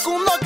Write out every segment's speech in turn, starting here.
Macumba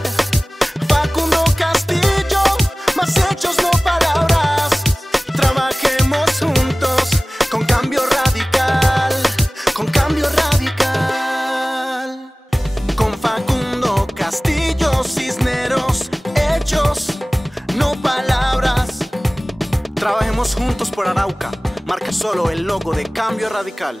por Arauca, marca solo el logo de Cambio Radical.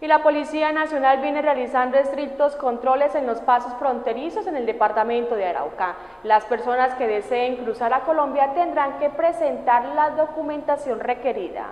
Y la Policía Nacional viene realizando estrictos controles en los pasos fronterizos en el departamento de Arauca. Las personas que deseen cruzar a Colombia tendrán que presentar la documentación requerida.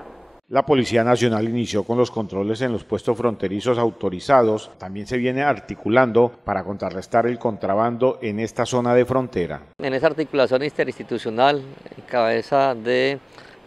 La Policía Nacional inició con los controles en los puestos fronterizos autorizados. También se viene articulando para contrarrestar el contrabando en esta zona de frontera. En esa articulación interinstitucional, en cabeza de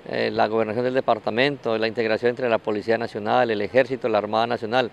eh, la gobernación del departamento, la integración entre la Policía Nacional, el Ejército, la Armada Nacional,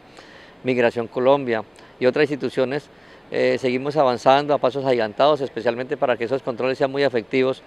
Migración Colombia y otras instituciones, eh, seguimos avanzando a pasos agigantados, especialmente para que esos controles sean muy efectivos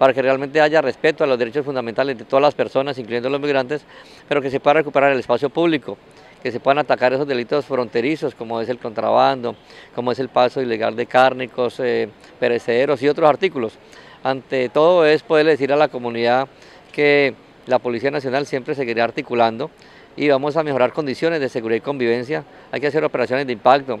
para que realmente haya respeto a los derechos fundamentales de todas las personas, incluyendo los migrantes, pero que se pueda recuperar el espacio público, que se puedan atacar esos delitos fronterizos, como es el contrabando, como es el paso ilegal de cárnicos, eh, perecederos y otros artículos. Ante todo es poder decir a la comunidad que la Policía Nacional siempre seguirá articulando y vamos a mejorar condiciones de seguridad y convivencia. Hay que hacer operaciones de impacto,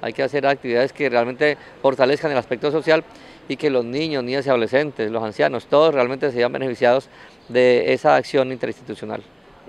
hay que hacer actividades que realmente fortalezcan el aspecto social y que los niños, niñas y adolescentes, los ancianos, todos realmente se sean beneficiados de esa acción interinstitucional.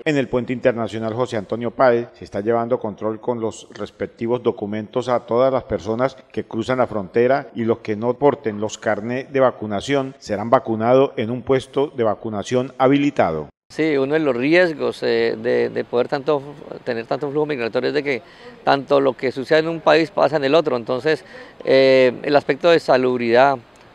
En el puente internacional José Antonio Páez se está llevando control con los respectivos documentos a todas las personas que cruzan la frontera y los que no porten los carnets de vacunación serán vacunados en un puesto de vacunación habilitado. Sí, uno de los riesgos eh, de, poder tanto, tener tanto flujo migratorio es de que tanto lo que sucede en un país pasa en el otro. Entonces, eh, el aspecto de salubridad,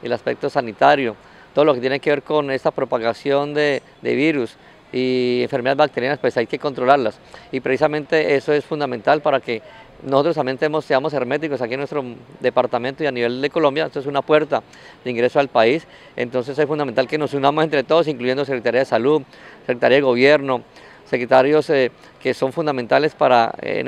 el aspecto sanitario, todo lo que tiene que ver con esta propagación de, de virus y enfermedades bacterianas, pues hay que controlarlas. Y precisamente eso es fundamental para que nosotros también seamos herméticos aquí en nuestro departamento y a nivel de Colombia, esto es una puerta de ingreso al país, entonces es fundamental que nos unamos entre todos, incluyendo Secretaría de Salud, Secretaría de Gobierno, secretarios eh, que son fundamentales para, eh, en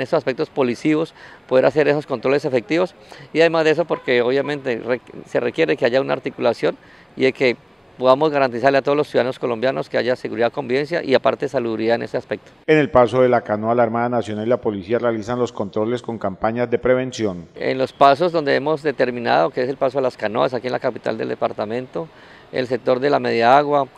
estos aspectos policivos, poder hacer esos controles efectivos. Y además de eso porque obviamente se requiere que haya una articulación y de que podamos garantizarle a todos los ciudadanos colombianos que haya seguridad, convivencia y aparte salubridad en ese aspecto. En el paso de la canoa, la Armada Nacional y la Policía realizan los controles con campañas de prevención. En los pasos donde hemos determinado que es el paso de las canoas, aquí en la capital del departamento, el sector de la media agua,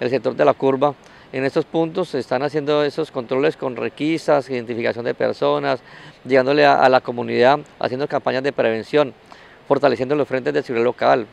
el sector de la curva, en estos puntos se están haciendo esos controles con requisas, identificación de personas, llegándole a, a la comunidad, haciendo campañas de prevención, fortaleciendo los frentes de seguridad local,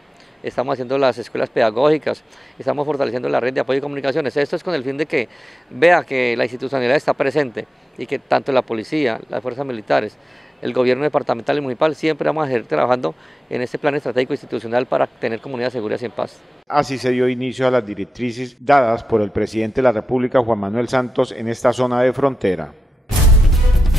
estamos haciendo las escuelas pedagógicas, estamos fortaleciendo la red de apoyo y comunicaciones. Esto es con el fin de que vea que la institucionalidad está presente y que tanto la policía, las fuerzas militares, el gobierno departamental y municipal siempre vamos a seguir trabajando en este plan estratégico institucional para tener comunidades seguras y en paz. Así se dio inicio a las directrices dadas por el presidente de la República, Juan Manuel Santos, en esta zona de frontera.